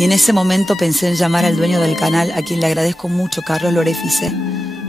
Y en ese momento pensé en llamar al dueño del canal, a quien le agradezco mucho, Carlos Lorefice,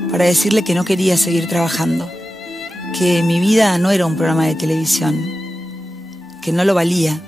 para decirle que no quería seguir trabajando, que mi vida no era un programa de televisión, que no lo valía.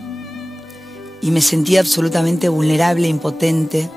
Y me sentía absolutamente vulnerable, impotente.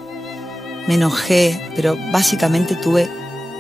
Me enojé, pero básicamente tuve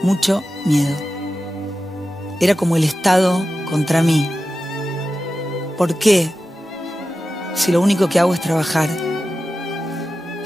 mucho miedo. Era como el Estado contra mí. ¿Por qué? Si lo único que hago es trabajar.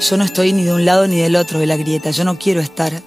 Yo no estoy ni de un lado ni del otro de la grieta. Yo no quiero estar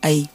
ahí.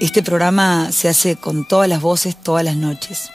Este programa se hace con todas las voces todas las noches.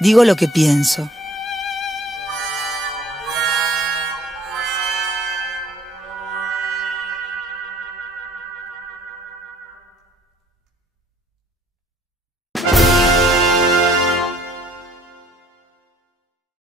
Digo lo que pienso.